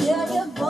Yeah,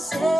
say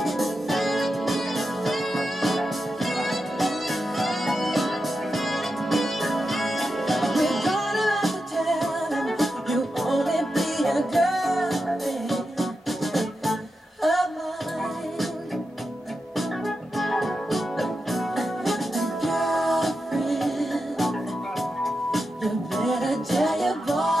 the better day you boy.